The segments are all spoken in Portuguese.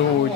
doido.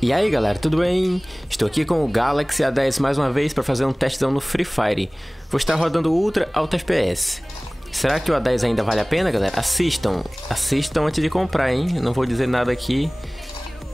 E aí galera, tudo bem? Estou aqui com o Galaxy A10 mais uma vez para fazer um testzão no Free Fire. Vou estar rodando Ultra Alto FPS. Será que o A10 ainda vale a pena, galera? Assistam, assistam antes de comprar, hein? Não vou dizer nada aqui.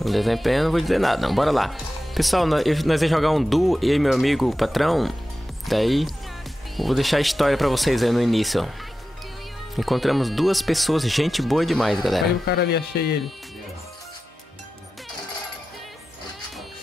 O desempenho não vou dizer nada, não. Bora lá. Pessoal, nós, nós vamos jogar um duo, e meu amigo o patrão. Daí, vou deixar a história para vocês aí no início. Encontramos duas pessoas, gente boa demais, galera. Aí o cara ali, achei ele.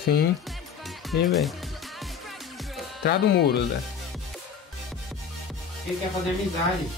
Sim. E velho. Atrás do muro, Zé. Ele quer fazer amizade.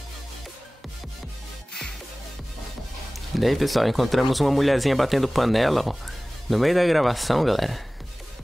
Daí, pessoal, encontramos uma mulherzinha batendo panela, ó. No meio da gravação, galera.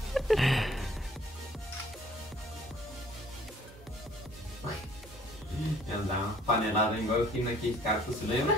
igual eu naquele cara, tu se lembra?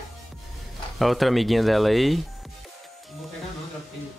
A outra amiguinha dela aí. Não vou pegar não, já fiquei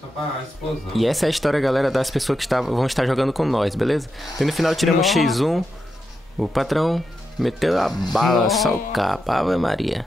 só pra explosão. E essa é a história, galera, das pessoas que estavam, vão estar jogando com nós, beleza? E no final tiramos Nossa. X1. O patrão meteu a bala, só o capa. Ave Maria.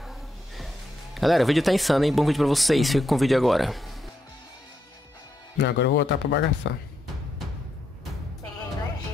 Galera, o vídeo tá insano, hein? Bom vídeo pra vocês. Fica com o vídeo agora. Não, agora eu vou voltar pra bagaçar. Peguei dois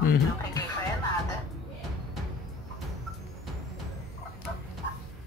Uhum.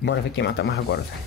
Bora ver quem mata mais agora, né?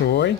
Oi?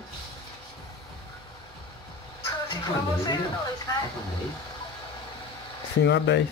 Só se for vocês dois, né? Sim, lá 10.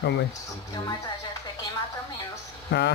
Calma aí. Eu mato a Jéssica, quem mata menos. Ah.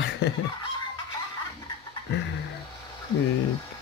Eita.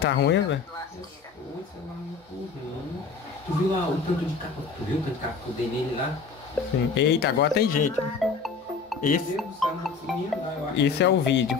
Tá ruim, Zé? Lasqueira. O celular muito ruim. Tu viu lá o tanto de capa? Tu viu o tanto de capa que eu dei nele lá? Sim. Eita, agora tem gente. Esse, esse é o vídeo.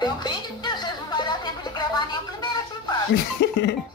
Eu vídeo, vocês não vai dar tempo de gravar nem a primeira fase.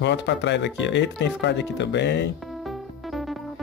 Volta pra trás aqui, ó. Eita, tem squad aqui também.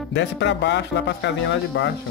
Desce pra baixo, lá pras casinhas lá de baixo.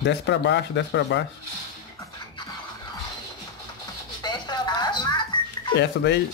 Desce pra baixo, desce pra baixo. Desce pra baixo. Essa daí.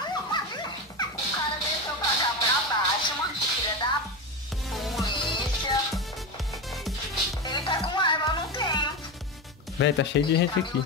Véi, tá cheio de gente aqui.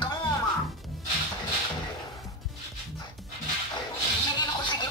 Toma! Menino conseguiu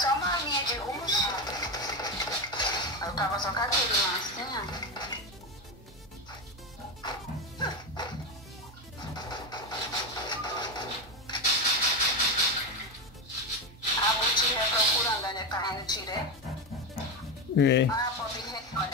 só uma linha de. Eu tava só com aquele É. Ah, ver, olha.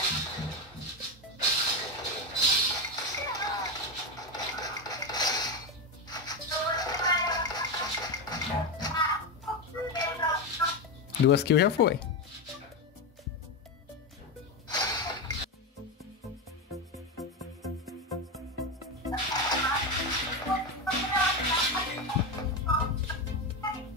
Duas kills já foi.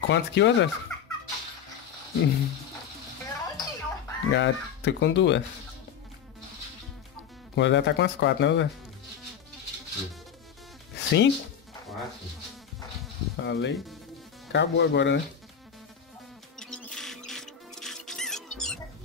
Quantos kills, tô com duas. O Zé tá com as quatro, né, Zé? Cinco? Quatro. Falei. Acabou agora, né?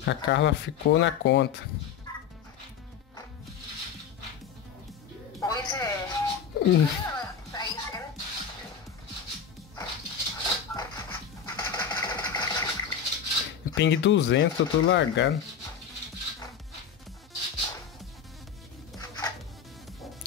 A Carla ficou na conta. Pois é. Ping 200, eu tô largado.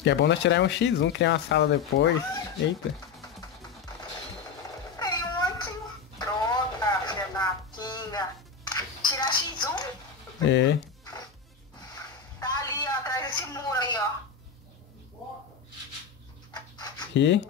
E é bom nós tirar um X1, criar uma sala depois. Eita. Um. Tirar X1? É. Tá ali, ó, atrás desse muro aí, ó. Aqui.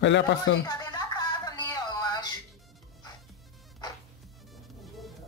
Olha lá passando. Ele tá dentro da casa ali, ó, eu acho.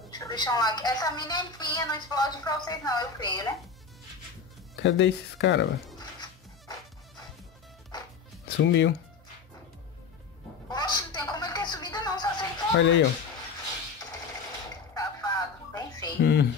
Deixa eu deixar um like. Essa mina é não explode pra vocês não, eu creio, né? Cadê esses caras, velho? Sumiu. Oxe, não tem como ele ter subido não, só se ele for Olha aí, ó. safado, bem feio. Hum.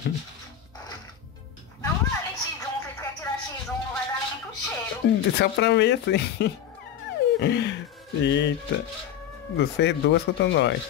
Não vale X1, vocês querem tirar X1, não vai dar nem pro cheiro. Só pra ver assim. Eita. Você duas contra nós.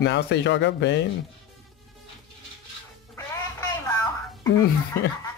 Não, você joga bem.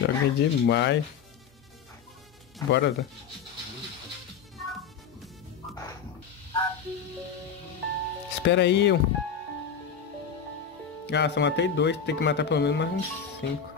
Joga demais. Bora, Zé. Espera aí, eu. Ah, só matei dois, tem que matar pelo menos mais uns cinco.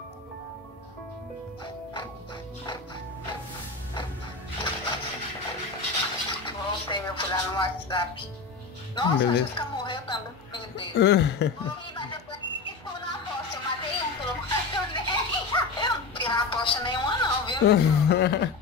Nossa, Beleza. a Jéssica morreu também, meu Deus. Morri, mas depois ficou na aposta. Eu matei um, pelo eu nem. Eu não fiz aposta nenhuma não, viu? Eita.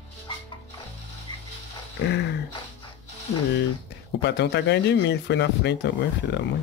O patrão tá ganhando de mim, ele foi na frente também, filho da mãe.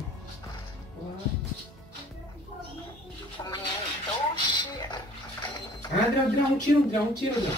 Ah, Adriel, Adriel, um tiro, Adriel, um tiro, Adriel.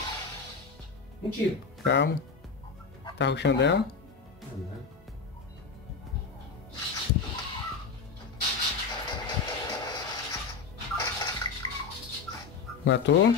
Um tiro. Calma. Tá ruxando ela? Ah, Matou?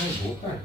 Ai, boa, cara.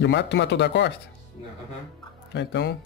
Eu mato, tu matou da costa? Não, aham. Ah, então.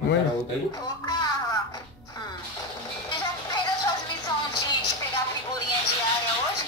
A outra aí? Ô, Carla. Hum. Você já fez as suas missões de, de pegar figurinha diária hoje?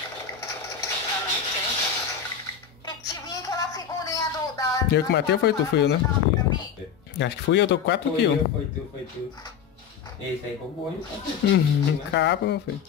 Eu nem sei. Te vi aquela figurinha do... Da, Eu que matei ou foi tu? Fui eu, né? Acho que fui eu, tô com 4 Foi kills. eu, foi tu, foi tu. Esse aí ficou bom, hein? Uhum, Capa, meu filho.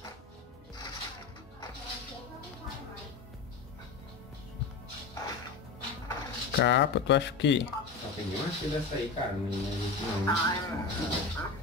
Capa, tu acha que. Só peguei uma tira dessa aí, cara. Não, não, não. Ai, meu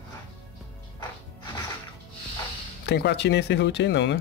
Tem quatro nesse loot aí não, né?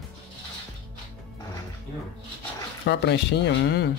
Não, não. Uma pranchinha, hum.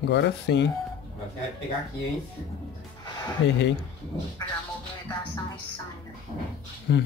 Agora sim. Agora você vai pegar aqui, hein? Errei. Por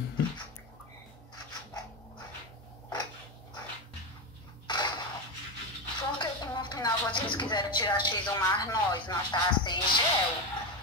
que que no final vocês quiseram tirar X1 mais nós? Nós tava sem gel.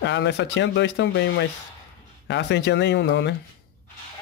Ah, nós só tinha dois também, mas. Ah, sem tinha nenhum não, né?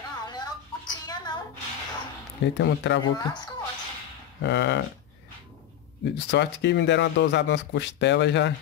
Não, eu não tinha não. Eita, mano, travou aqui. Ah, sorte que me deram uma dosada nas costelas já.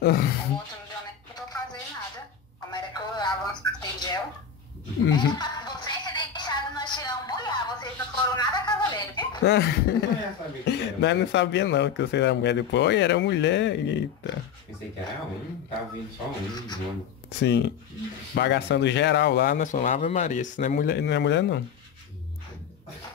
O outro não deu nem pra fazer nada. Como era que eu avançar sem gel? Vocês terem deixado nós tirar um bulhar. Vocês não foram nada cavaleiro, viu? Não ia saber que era. Nós não sabia não que você era mulher depois. Oi, era mulher. Eita. Pensei que era um, tava vindo só um, voando. Sim. Bagaçando geral lá, nós falamos, Ave Maria, isso não é mulher, não é mulher não.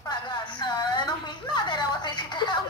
Bagaça, eu não fiz nada, era vocês que estavam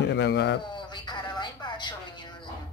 Era nada. Eu vi cara lá embaixo, o meninozinho.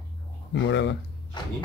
Mora lá.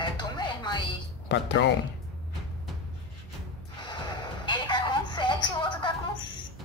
É tu mesmo aí. Patrão.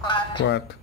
4. Quatro.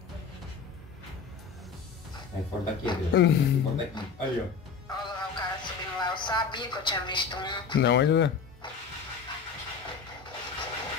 Sai fora daqui. Fora daqui. Aí, ó. Olha lá o cara subindo lá, eu sabia que eu tinha visto um. Não, ainda.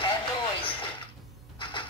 É dois.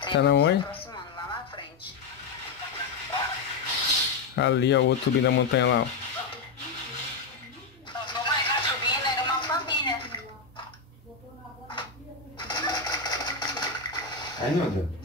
Tem Tá na um onde? aproximando lá na frente. Ali, ó, o outro subindo a montanha lá, ó. Como é que subindo? Era uma família. Aí não, Adriel.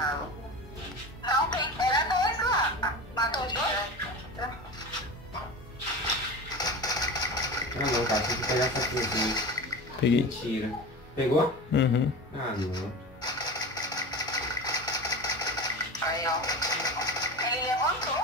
Chegando. Não, tem. Era dois lá. Matou os dois? Ah não, cara, tem que pegar essa aqui. Peguei. Mentira. Pegou? Uhum. Ah não. Aí, ó. Ele levantou.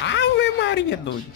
Ave Maria, doido.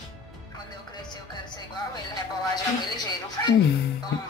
Quando eu crescer, eu quero ser igual a ele, né? Bolagem é bem ligeiro.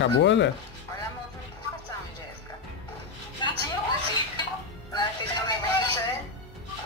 Acabou, Zé? Olha a movimentação, Jéssica. Mentira, Francisco. Nós fizemos um negócio, é?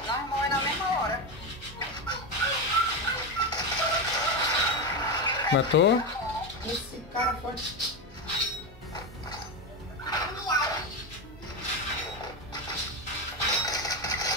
Nós morremos na mesma hora. Matou? Esse cara foi.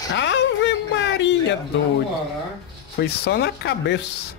Ave Maria, doido. Bora. Foi só na cabeça.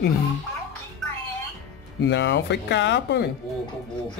Não, foi capa, velho. Roubou, roubou.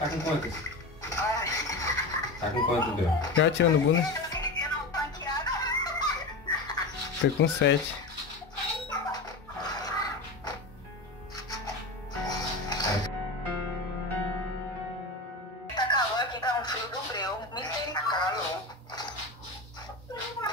Tá com quantas? Tá com quanto, Del? Já atirando o eu tanqueada. Foi com 7. Tá calor aqui, tá um frio do breu. Misericórdia. calor.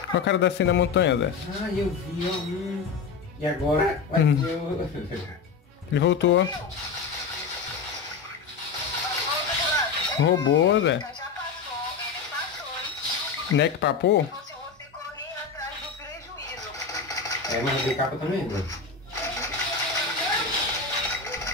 Olha o cara descendo a montanha, Zé. Ah, eu vi, ó. Hum. E agora vai ter o... Ele voltou. Roubou, Zé. Já passou, ele passou. Né que papou? Se você correr atrás do prejuízo. É, mas de capa também, Del.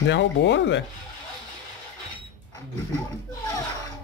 Já roubou, Zé.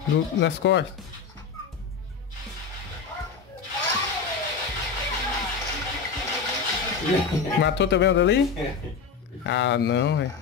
Do- nas costas. Matou também o dali? Ah, não, velho.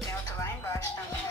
Tem outro lá embaixo também.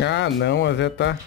Ah, não, a Zé tá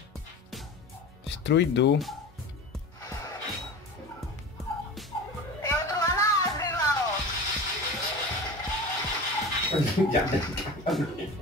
destruidor. Tem outro lá na árvore lá, ó.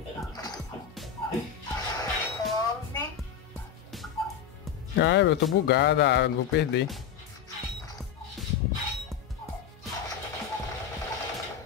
Ai, eu tô bugado, ah, vou perder.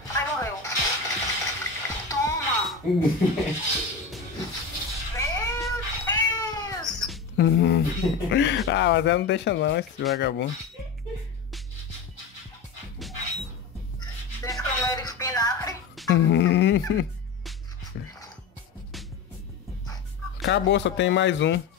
Ai, morreu. Toma. Meu Deus. ah, mas ela não deixa não, esse vagabundo. Vocês comeram espinafre? Acabou, só tem mais um.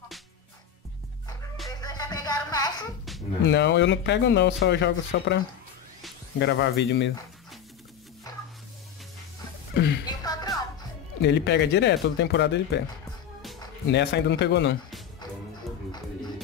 Não, eu não pego não, só jogo só pra gravar vídeo mesmo. E o patrão? Ele pega direto, toda temporada ele pega. Nessa ainda não pegou não. Eu nunca vi ele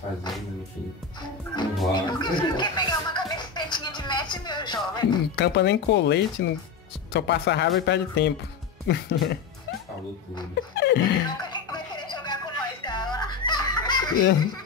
fazenda, enfim. No rock. Por que você não quer pegar uma cabecetinha de Messi, meu jovem? Não tampa nem colete, não- só passa raiva e perde tempo. Falou tudo. Nunca vai querer jogar com nós.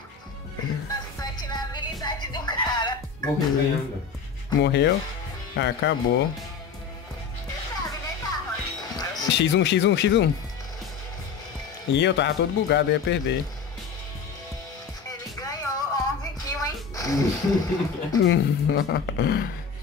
Morreu ganhando. Morreu? Ah, acabou. Você sabe, né, Carla? X1, X1, X1. Ih, eu tava todo bugado, eu ia perder. Ele ganhou 11 kills, hein?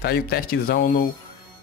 tá aí o testezão no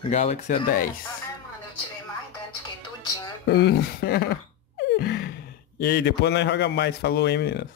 Galaxy A10. Ai, mano, eu tirei mais dano de que tudinho. e aí, depois nós joga mais. Falou, hein, meninas?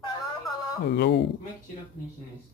Falou, falou. Falou. Como é que tira print nisso?